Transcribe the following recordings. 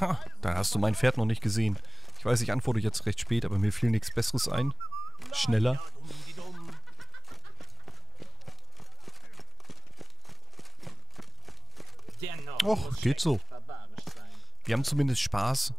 Ha, da hast du mein Pferd noch nicht gesehen. Ich weiß, ich antworte jetzt recht spät, aber mir fiel nichts Besseres ein. Schneller. Och, geht so. Wir haben zumindest Spaß.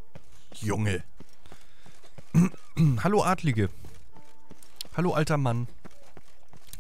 Junge. Hallo Adlige. Hallo alter Mann.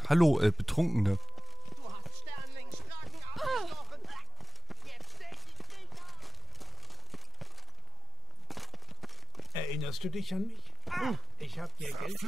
Hallo äh, Betrunkene. Du hast Sternlingskragen abgestochen. Jetzt stech die Krieger. Erinnerst du dich an mich? Ich hab dir Geld für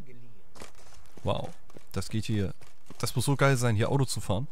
geliehen. Wow. Das geht hier. Das muss so geil sein, hier Auto zu fahren.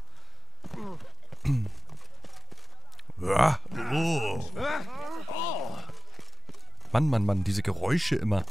Mann, Mann, Mann, diese Geräusche immer.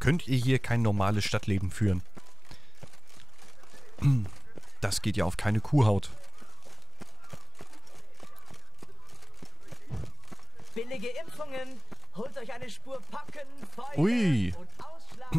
Könnt ihr hier kein normales Stadtleben führen? Das geht ja auf keine Kuhhaut. Billige Impfungen. Holt euch eine Spur Pocken, Fäule Ui. und Ausschlag.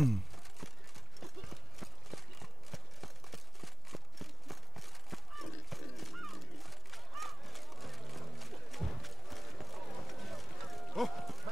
Man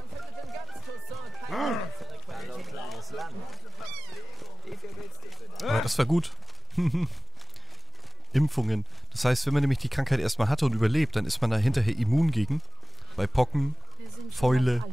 findet in ganz Toussaint keine bessere Qualität. Kleines Land. Wie viel willst du für Aber das war gut. Impfungen. Das heißt, wenn man nämlich die Krankheit erstmal hatte und überlebt, dann ist man da hinterher immun gegen. Bei Pocken Fäule.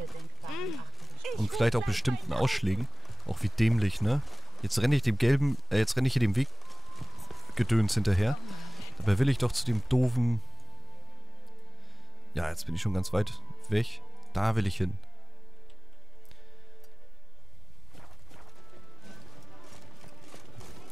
und vielleicht auch bestimmten Ausschlägen. Auch wie dämlich, ne? Jetzt renne ich dem gelben, äh, jetzt renne ich hier dem Weg Gedöns hinterher. Dabei will ich doch zu dem doofen... Ja, jetzt bin ich schon ganz weit weg. Da will ich hin.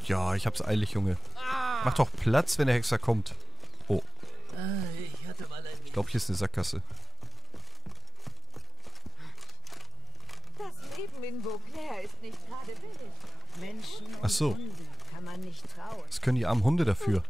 Ja, ich hab's eilig, Junge. Mach doch Platz, wenn der Hexer kommt. Oh, Ich ein ich glaube, hier ist eine Sackgasse. Das Leben in Beauclair ist nicht gerade billig. Menschen und Ach so. Kann man nicht trauen. Was können die armen Hunde dafür?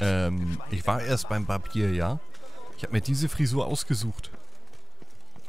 Ähm, ich war erst beim Barbier, ja. Ich habe mir diese Frisur ausgesucht.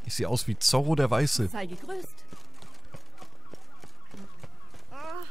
Ich sehe aus wie Zorro der Weiße. Sei gegrüßt.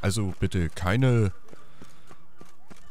Also bitte keine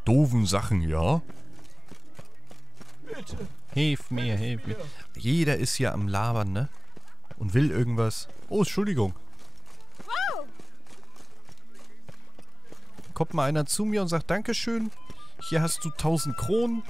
doofen Sachen, ja? Hilf mir, hilf mir. Jeder ist hier am Labern, ne? Und will irgendwas. Oh, Entschuldigung. Kommt mal einer zu mir und sagt, Dankeschön. Hier hast du 1000 Kronen.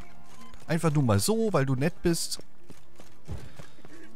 Einfach nur mal so, weil du nett bist.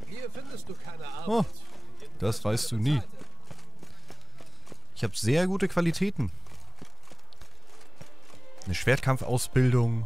Hier findest du keine Arbeit. Oh, das weißt du nie. Ich habe sehr gute Qualitäten. Eine Schwertkampfausbildung.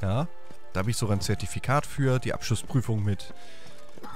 Ja, da habe ich sogar ein Zertifikat für. Die Abschlussprüfung mit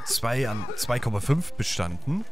2 an 2,5 bestanden.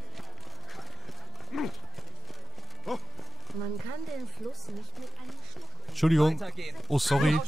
Man kann den Fluss nicht mit einem Schluck. Entschuldigung. Oh, sorry.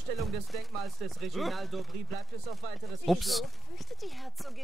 Ups.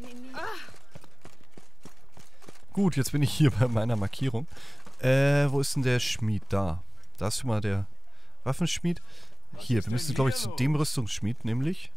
Nie. Gut, jetzt bin ich hier bei meiner Markierung. Äh, wo ist denn der Schmied? Da. Da ist schon mal der Waffenschmied. Hier, wir müssen, glaube ich, zu dem Rüstungsschmied, nämlich.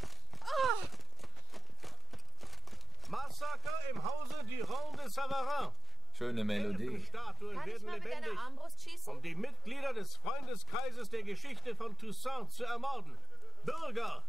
Massaker im Hause Durand de Savarin. Schöne Melodie. Statuen Kann werden lebendig, um die Mitglieder des Freundeskreises der Geschichte von Toussaint zu ermorden. Bürger,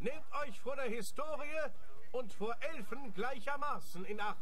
nehmt euch vor der Historie und vor Elfen gleichermaßen in Acht.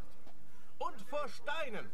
Und vor Steinen,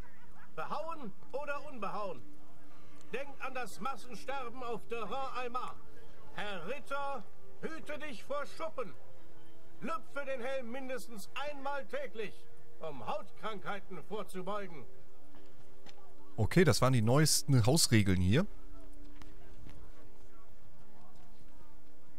behauen oder unbehauen. Denkt an das Massensterben auf der Rhin-Aimar. Herr Ritter, hüte dich vor Schuppen. Lüpfe den Helm mindestens einmal täglich, um Hautkrankheiten vorzubeugen. Okay, das waren die neuesten Hausregeln hier.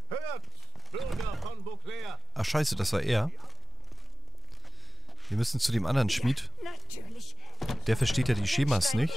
Hört, Bürger von Beauclair, Ach scheiße, das war er. Wir müssen zu dem anderen Schmied. Natürlich. Der versteht ja die Schemas nicht.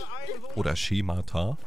Oder Schemata.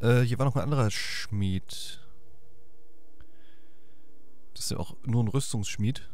Äh, hier war noch ein anderer Schmied. Das ist ja auch nur ein Rüstungsschmied.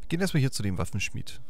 Wir gehen erstmal hier zu dem Waffenschmied.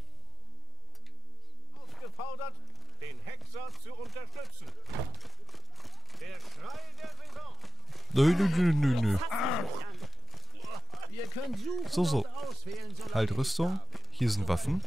aufgefordert, den Hexer zu unterstützen. Der Schrei der Saison. Nö, nö, nö, nö, nö. Ihr könnt suchen So, so. Halt Rüstung. Hier sind Waffen.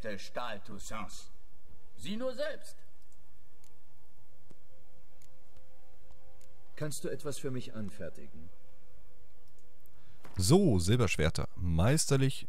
Zahl, Toussaint. Sieh nur selbst. Kannst du etwas für mich anfertigen? So, Silberschwerter. Meisterlich.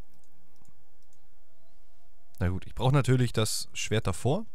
Na gut, ich brauche natürlich das Schwert davor.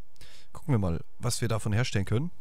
Gucken wir mal, was wir davon herstellen können.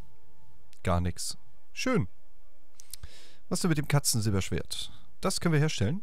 Gar nichts. Schön. Was denn mit dem Katzensilberschwert? Das können wir herstellen.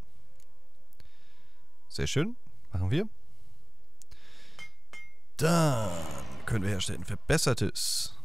Sehr schön. Machen wir. Dann können wir herstellen verbessertes.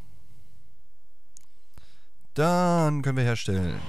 Dann können wir herstellen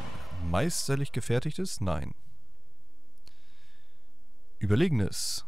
meisterlich gefertigtes. Nein. Überlegenes.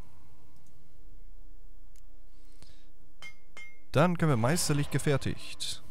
Dann können wir meisterlich gefertigt.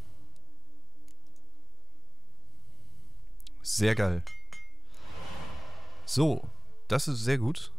Sehr geil. So, das ist sehr gut.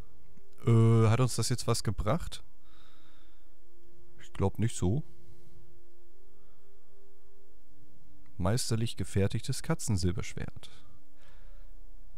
Äh, hat uns das jetzt was gebracht? Ich glaube nicht so. Meisterlich gefertigtes Katzensilberschwert.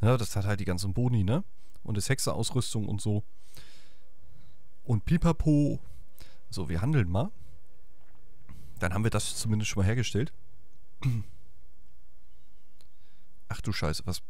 Ja, das hat halt die ganzen Boni, ne? Und ist Hexerausrüstung und so. Und Pipapo. So, wir handeln mal. Dann haben wir das zumindest schon mal hergestellt. Ach du Scheiße, was...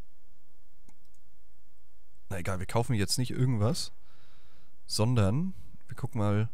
Na egal, wir kaufen jetzt nicht irgendwas, sondern wir gucken mal,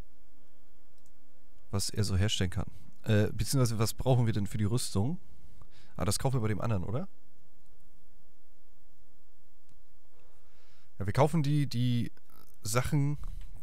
was er so herstellen kann. Äh, beziehungsweise, was brauchen wir denn für die Rüstung? Ah, das kaufen wir bei dem anderen, oder? Ja, wir kaufen die, die Sachen,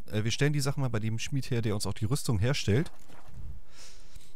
äh, wir stellen die Sachen mal bei dem Schmied her, der uns auch die Rüstung herstellt.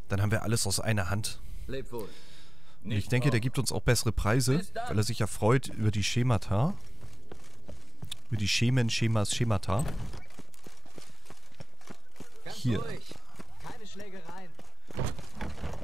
Dann haben wir alles aus einer Hand. Leb wohl. Und ich denke, der gibt uns auch bessere Preise, weil er sich ja freut über die Schemata. Über die Schemen, Schemas, Schemata. Hier. Schlägereien.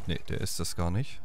Ne, der ist das gar nicht.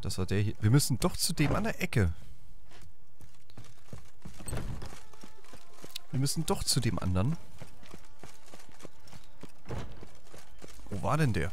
Das war der hier. Wir müssen doch zu dem an der Ecke. Wir müssen doch zu dem anderen. Wo war denn der?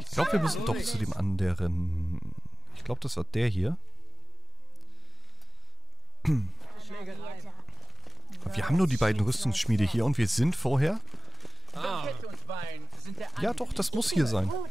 Ich glaube, wir müssen doch zu dem anderen. Ich glaube, das war der hier. Wir haben nur die beiden Rüstungsschmiede hier und wir sind vorher. Ja, doch, das muss hier sein. Oh.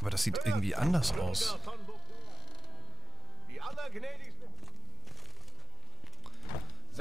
Aber das sieht irgendwie anders aus.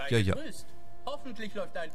Ja, ja. Hoffentlich läuft ein...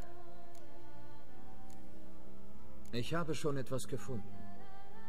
Ich habe schon etwas gefunden.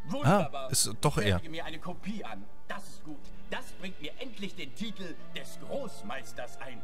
Wunderbar. Ah, ist doch er. Mir eine Kopie an. Das ist gut. Das bringt mir endlich den Titel des Großmeisters ein.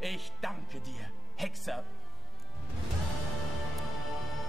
Ich danke dir, Hexer.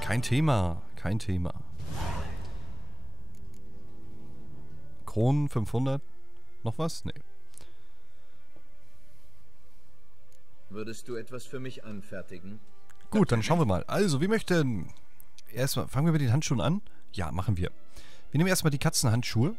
Kein Thema, kein Thema. Kronen 500. Noch was? Nee. Würdest du etwas für mich anfertigen? Gut, dann schauen wir mal. Also, wir möchten. Erstmal, fangen wir mit den Handschuhen an? Ja, machen wir. Wir nehmen erstmal die Katzenhandschuhe.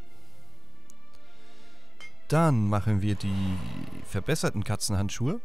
Dann machen wir die verbesserten Katzenhandschuhe.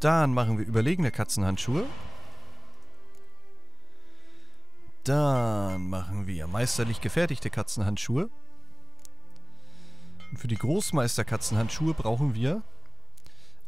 Dann machen wir überlegene Katzenhandschuhe. Dann machen wir meisterlich gefertigte Katzenhandschuhe. Und für die Großmeister-Katzenhandschuhe brauchen wir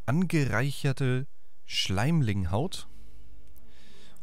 angereicherte Schleimlinghaut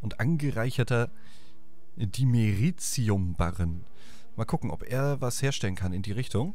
und angereicherter Dimeritiumbarren. Mal gucken, ob er was herstellen kann in die Richtung.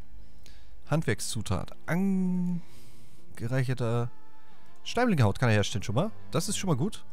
Handwerkszutat. Angereicherter Schleimlinghaut kann er herstellen schon mal. Das ist schon mal gut.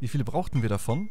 Wie viele brauchten wir davon?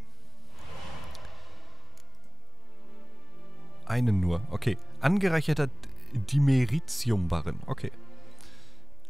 Einen nur. Okay. Angereicherter Dimeritiumbarren. Okay.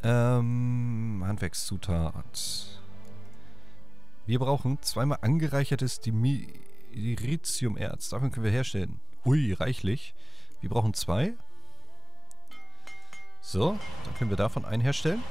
Ähm, Handwerkszutat. Wir brauchen zweimal angereichertes Dimeritiumerz. Davon können wir herstellen. Ui, reichlich. Wir brauchen zwei. So, dann können wir davon einen herstellen.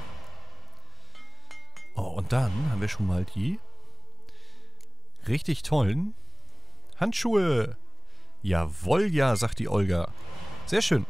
Oh, und dann haben wir schon mal die richtig tollen Handschuhe. Jawohl, ja, sagt die Olga. Sehr schön.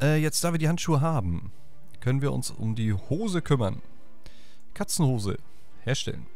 Äh, jetzt, da wir die Handschuhe haben, können wir uns um die Hose kümmern. Katzenhose herstellen.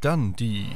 Dann die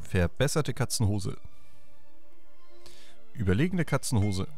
verbesserte Katzenhose. Überlegene Katzenhose.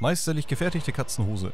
Meisterlich gefertigte Katzenhose.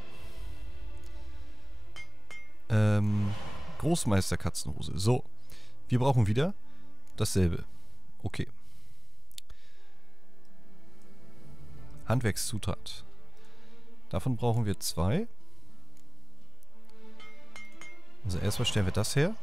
Ähm, Großmeister Katzenhose. So. Wir brauchen wieder dasselbe. Okay. Handwerkszutat. Davon brauchen wir zwei. Also erstmal stellen wir das her.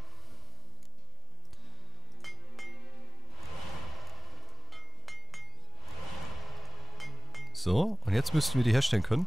So, und jetzt müssten wir die herstellen können.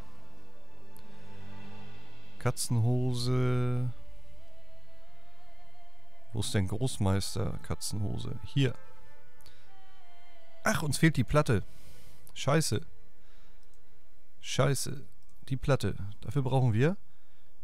Katzenhose. Wo ist denn Großmeister Katzenhose? Hier. Ach, uns fehlt die Platte. Scheiße. Scheiße. Die Platte. Dafür brauchen wir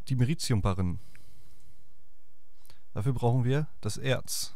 die Meritiumbarren. Dafür brauchen wir das Erz.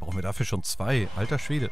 Brauchen wir dafür schon zwei. Alter Schwede.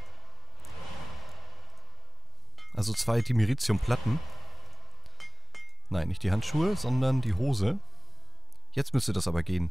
Also zwei Dimeritium-Platten. Nein, nicht die Handschuhe, sondern die Hose. Jetzt müsste das aber gehen.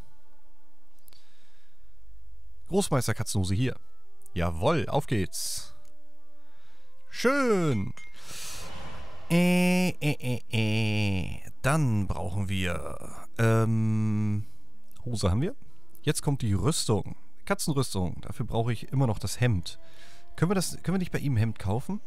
Großmeister Katzenhose hier. Jawoll, auf geht's. Schön. Äh, äh, äh, äh. Dann brauchen wir... Ähm, Hose haben wir. Jetzt kommt die Rüstung. Katzenrüstung. Dafür brauche ich immer noch das Hemd. Können wir, das, können wir nicht bei ihm ein Hemd kaufen?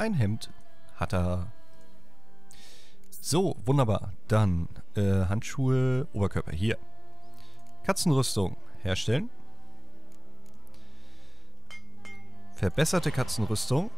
Ein Hemd hat er. So, wunderbar. Dann äh, Handschuhe, Oberkörper. Hier. Katzenrüstung herstellen. Verbesserte Katzenrüstung.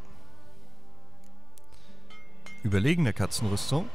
Überlegene Katzenrüstung.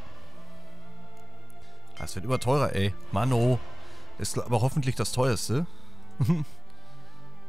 Das wird immer teurer, ey. Mano. Ist aber hoffentlich das teuerste.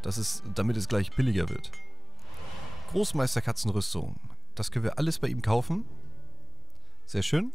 das ist, damit es gleich billiger wird. Großmeister Katzenrüstung. Das können wir alles bei ihm kaufen. Sehr schön.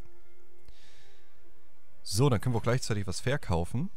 So, dann können wir auch gleichzeitig was verkaufen.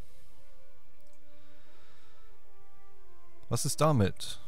Was ist damit?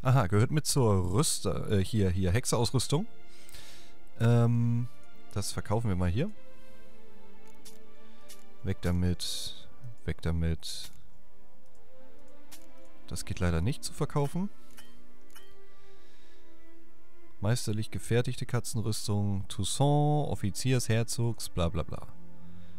Aha, gehört mit zur Rüster, äh, hier, hier, Hexerausrüstung. Ähm, das verkaufen wir mal hier. Weg damit, weg damit. Das geht leider nicht zu verkaufen. Meisterlich gefertigte Katzenrüstung, Toussaint, Offiziersherzogs, bla bla bla.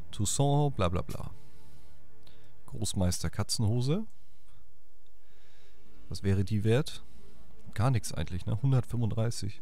Toussaint, bla bla bla. Großmeister Katzenhose. Was wäre die wert? Gar nichts eigentlich, ne? 135.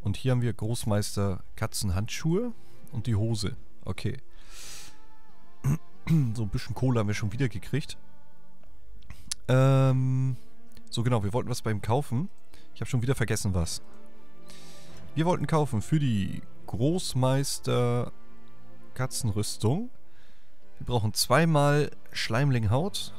Und hier haben wir Großmeister Katzenhandschuhe und die Hose. Okay. so ein bisschen Kohle haben wir schon wieder gekriegt. Ähm... So genau, wir wollten was bei ihm kaufen. Ich habe schon wieder vergessen was. Wir wollten kaufen für die Großmeister Katzenrüstung. Wir brauchen zweimal Schleimlinghaut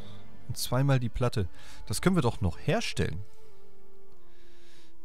und zweimal die Platte. Das können wir doch noch herstellen.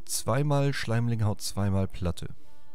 Zweimal Schleimlinghaut, zweimal Platte.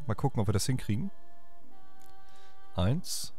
Mal gucken, ob wir das hinkriegen. Eins.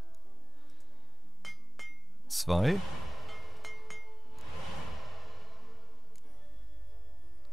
Zwei.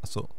Achso.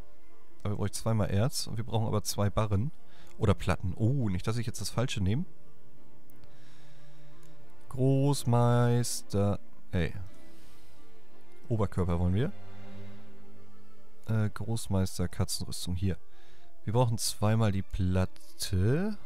Aber wir brauchen zweimal Erz und wir brauchen aber zwei Barren. Oder Platten. Oh, nicht, dass ich jetzt das Falsche nehme. Großmeister. Ey. Oberkörper wollen wir. Äh, Großmeister Katzenrüstung. Hier. Wir brauchen zweimal die Platte.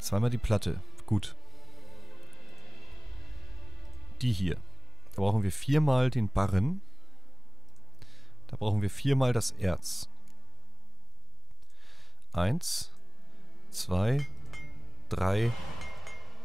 Zweimal die Platte. Gut. Die hier. Da brauchen wir viermal den Barren. Da brauchen wir viermal das Erz. Eins, zwei, drei,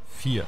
vier.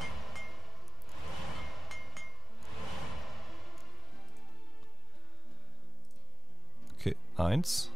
Okay, eins,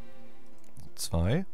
zwei,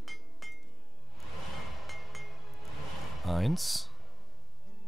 eins.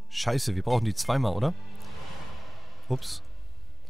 Scheiße, wir brauchen die zweimal, oder? Ups,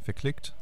verklickt.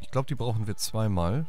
Ich glaube, die brauchen wir zweimal.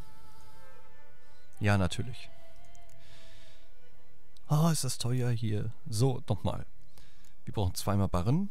Ja, natürlich. Ah, oh, ist das teuer hier. So, nochmal. Wir brauchen zweimal Barren.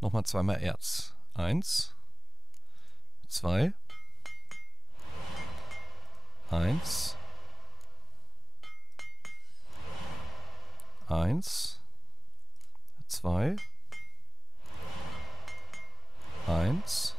Nochmal zweimal Erz. Eins. Zwei. Eins. Eins. Zwei. Eins.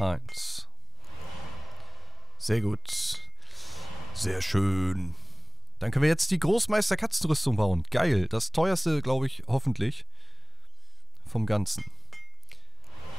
Eins. Sehr gut. Sehr schön. Dann können wir jetzt die Großmeister Katzenrüstung bauen. Geil. Das teuerste, glaube ich, hoffentlich. Vom Ganzen.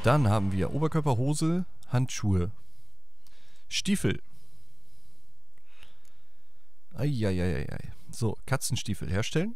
Dann haben wir Oberkörper, Hose, Handschuhe. Stiefel. Eieieiei. So, Katzenstiefel herstellen.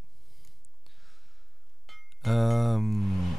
Ähm,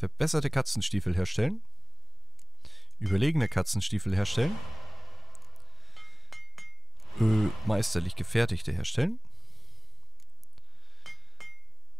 verbesserte Katzenstiefel herstellen. Überlegene Katzenstiefel herstellen. Äh, meisterlich gefertigte herstellen.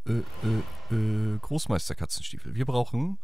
Äh, äh, Großmeister Katzenstiefel. Wir brauchen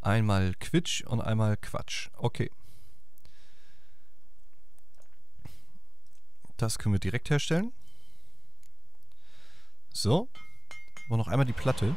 einmal Quitsch und einmal Quatsch. Okay. Das können wir direkt herstellen. So. Aber noch einmal die Platte.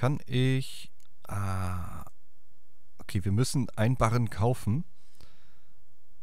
Kann ich... Ah. Okay, wir müssen einen Barren kaufen.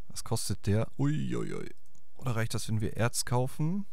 Was kostet der? Uiuiui. Oder reicht das, wenn wir Erz kaufen?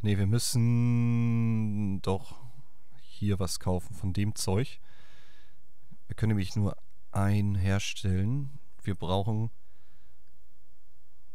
Ne, wir müssen doch hier was kaufen von dem Zeug. Wir können nämlich nur ein herstellen. Wir brauchen...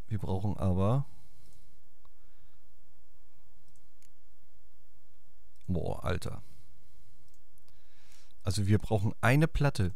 Wir brauchen aber... Boah, Alter. Also wir brauchen eine Platte.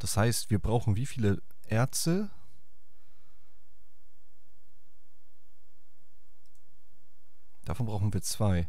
Das heißt, wir brauchen wie viele Erze? Davon brauchen wir zwei.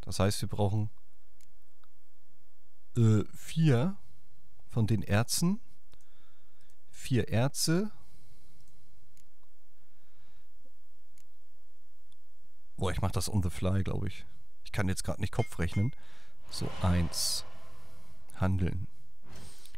Das heißt, wir brauchen äh, vier von den Erzen. Vier Erze. Boah, ich mache das on the fly, glaube ich. Ich kann jetzt gerade nicht Kopf rechnen. So, eins. Handeln.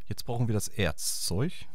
Jetzt brauchen wir das Erzzeug.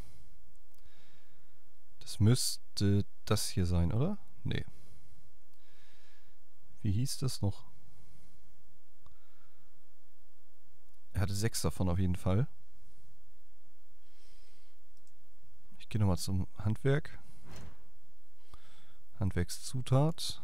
Das müsste das hier sein, oder? Nee. Wie hieß das noch? Er hatte sechs davon auf jeden Fall. Ich gehe nochmal zum Handwerk. Handwerkszutat.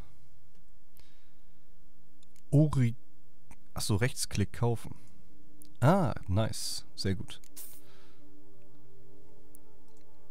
Ori... Achso, Rechtsklick kaufen. Ah, nice. Sehr gut.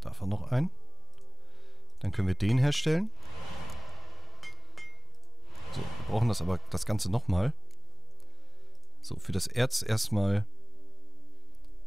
Davon noch ein. Dann können wir den herstellen. So, wir brauchen das aber das Ganze nochmal. So, für das Erz erstmal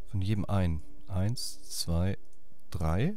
von jedem ein. Eins, zwei, drei.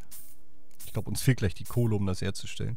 Ich glaube, uns fehlt gleich die Kohle, um das herzustellen.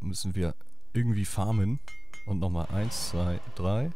Müssen wir irgendwie farmen. Und nochmal eins, zwei, drei.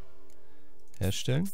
Herstellen.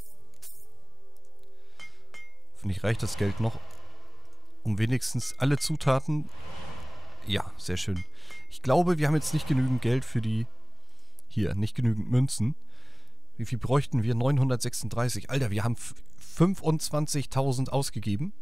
Finde ich, reicht das Geld noch, um wenigstens alle Zutaten... Ja, sehr schön. Ich glaube, wir haben jetzt nicht genügend Geld für die... Hier, nicht genügend Münzen. Wie viel bräuchten wir? 936. Alter, wir haben 25.000 ausgegeben.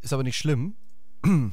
Ist aber nicht schlimm.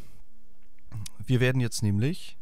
Wir werden jetzt nämlich...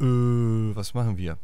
Äh, was machen wir?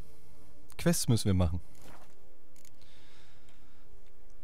Quests müssen wir machen.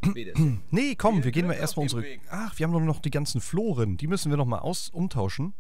Nee, komm, wir Viel gehen mal erstmal unsere... Weg. Ach, wir haben doch noch die ganzen Floren. Die müssen wir noch mal aus umtauschen.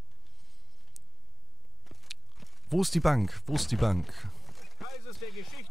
Wo ist die Bank? Wo ist die Bank?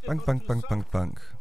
Bank, Bank, Bank. Bank, Bank.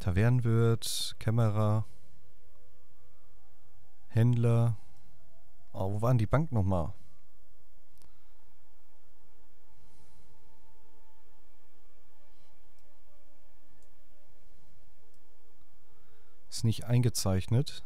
Tavernenwirt, Kämmerer, Händler. Oh, wo waren die Bank nochmal? Ist nicht eingezeichnet.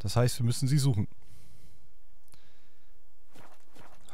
Das heißt, wir müssen sie suchen.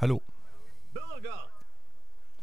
Hallo. Bürger,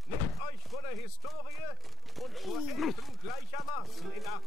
nehmt euch vor der Historie und vor Elfen gleichermaßen in Acht.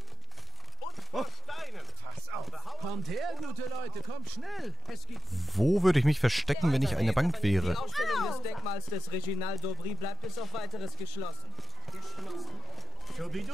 Und vor Steinen. Pass auf. Kommt her, gute Leute, kommt schnell. Es gibt Wo würde ich mich verstecken, wenn ich eine Bank Die wäre? Ausstellung des Denkmals des Reginald Daubry bleibt bis auf weiteres geschlossen.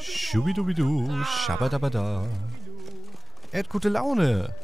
Schubidubidu, schabadabada. Er hat gute Laune.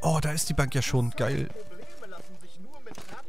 Oh, da ist die Bank ja schon. Geil.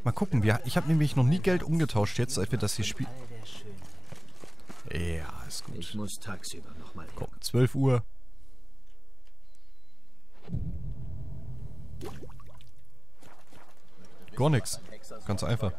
Mal gucken. Wir, ich habe nämlich noch nie Geld umgetauscht jetzt, seit wir das hier spielen. Ja, ist gut. Ich muss tagsüber nochmal. Komm, 12 Uhr. Gar nix. Ganz einfach.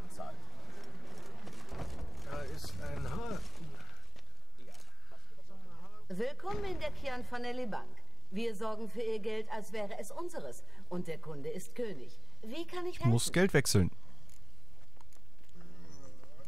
Willkommen in der Kian Fanelli Bank. Wir sorgen für Ihr Geld, als wäre es unseres. Und der Kunde ist König. Wie kann ich Ich helfen? muss Geld wechseln.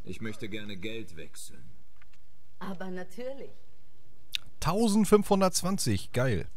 Ich möchte gerne Geld wechseln. Aber natürlich. 1520, geil.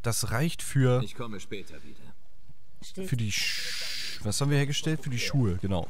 Das reicht für, Ich komme später wieder. Für die Sch Was haben wir hergestellt? Für die Schuhe, genau.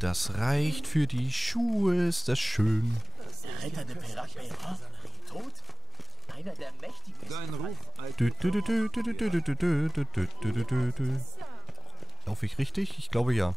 Das reicht für die Schuhe, ist das schön. Laufe ich richtig? Ich glaube ja.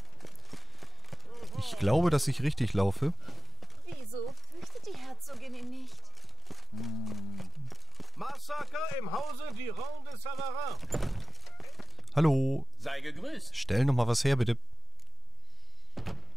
Ich glaube, dass ich richtig laufe. Wieso fürchtet die Herzogin ihn nicht? Massaker im Hause Durand de Savarin. Hallo. Sei gegrüßt. Stell noch mal was her, bitte.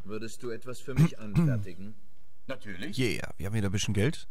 Würdest du etwas für mich anfertigen? Natürlich. Yeah, wir haben wieder ein bisschen Geld.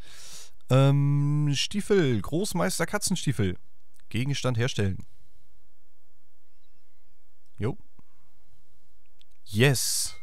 Ähm, Stiefel, Großmeister Katzenstiefel. Gegenstand herstellen. Jo. Yes.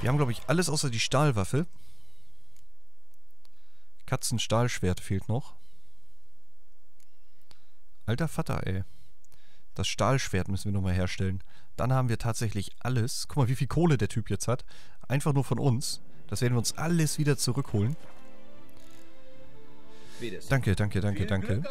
Wir haben, glaube ich, alles außer die Stahlwaffe. Katzenstahlschwert fehlt noch. Alter Vater, ey. Das Stahlschwert müssen wir nochmal herstellen. Dann haben wir tatsächlich alles. Guck mal, wie viel Kohle der Typ jetzt hat. Einfach nur von uns. Das werden wir uns alles wieder zurückholen. Danke, danke, danke, danke.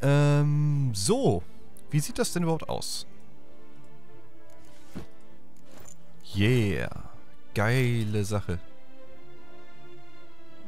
Ähm, so. Wie sieht das denn überhaupt aus? Yeah. Geile Sache.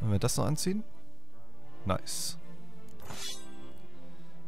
Wollen wir das noch anziehen? Nice.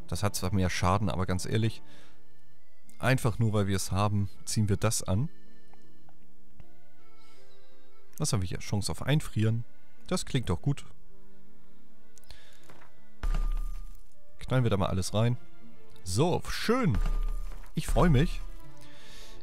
Das hat zwar mehr Schaden, aber ganz ehrlich, einfach nur weil wir es haben, ziehen wir das an. Was haben wir hier? Chance auf Einfrieren. Das klingt doch gut. Knallen wir da mal alles rein. So, schön. Ich freue mich.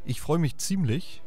Ich freue mich ziemlich.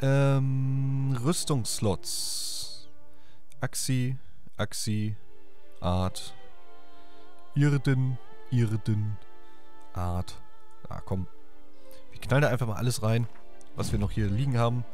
Ähm, Rüstungsslots. Axi, Axi, Art, Irden, Irden, Art. Ah, komm. Wir knallen da einfach mal alles rein, was wir noch hier liegen haben.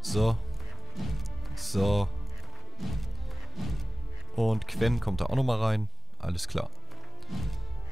So. So. Und Quen kommt da auch nochmal rein. Alles klar.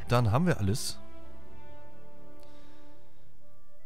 Dann haben wir alles.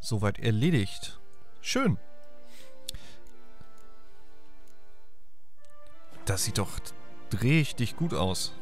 Soweit erledigt. Schön. Das sieht doch richtig gut aus.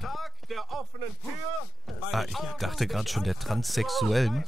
Tag der offenen Tür. Ah, ich dachte gerade schon der Transsexuellen.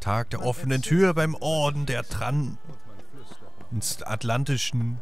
Tag der offenen Tür beim Orden der Tran... Atlantischen...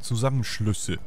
Zusammenschlüsse.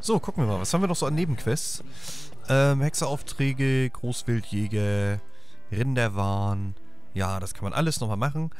So, gucken wir mal. Was haben wir noch so an Nebenquests? Ähm, Hexeraufträge, Großwildjäger, Rinderwahn. Ja, das kann man alles nochmal machen.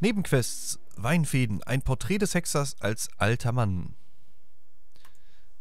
Nebenquests, Weinfäden, ein Porträt des Hexers als alter Mann.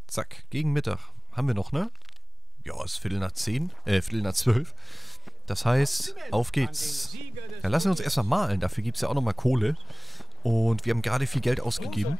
Zack, gegen Mittag. Haben wir noch, ne? Ja, ist Viertel nach zehn. Äh, Viertel nach zwölf. Das heißt, auf geht's. Ja, lassen wir uns erstmal malen. Dafür gibt es ja auch nochmal Kohle. Und wir haben gerade viel Geld ausgegeben.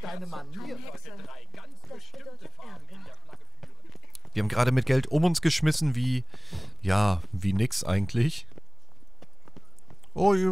Wir haben gerade mit Geld um uns geschmissen, wie. Ja, wie nix eigentlich. Oh, ja.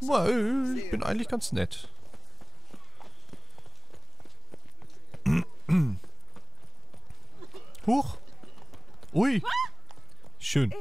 Well, ich bin eigentlich ganz nett. Huch. Ui. Schön.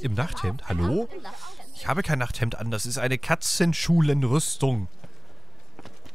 Im Nachthemd? Hallo? Ich habe kein Nachthemd an. Das ist eine Katzenschulenrüstung.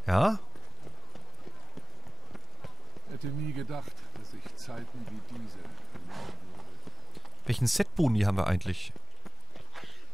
Ja? Hätte nie gedacht, dass ich Zeiten wie diese welchen Setboni haben wir eigentlich?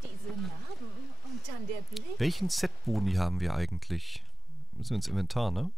Diese Narben und dann der Blick. Welchen Setboni haben wir eigentlich? Müssen wir ins Inventar, ne?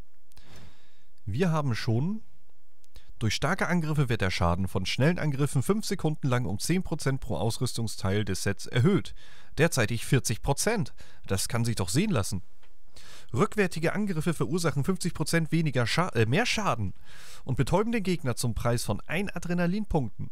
Wir haben schon. Durch starke Angriffe wird der Schaden von schnellen Angriffen 5 Sekunden lang um 10% pro Ausrüstungsteil des Sets erhöht. Derzeitig 40%. Das kann sich doch sehen lassen. Rückwärtige Angriffe verursachen 50% weniger Scha äh, mehr Schaden und betäuben den Gegner zum Preis von 1 Adrenalinpunkten.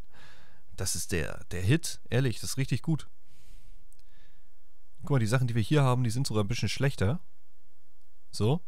Das ist der, der Hit. Ehrlich, das ist richtig gut. Guck mal, die Sachen, die wir hier haben, die sind sogar ein bisschen schlechter. So.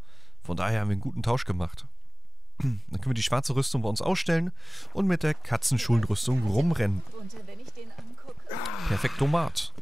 Von daher haben wir einen guten Tausch gemacht. Dann können wir die schwarze Rüstung bei uns ausstellen und mit der Katzenschulenrüstung rumrennen. Wenn ich den angucke. Perfekt Tomat.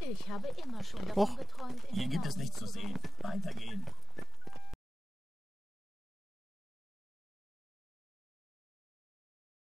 Ich habe immer schon davon Och. Hier gibt es nichts zu sehen. Weitergehen.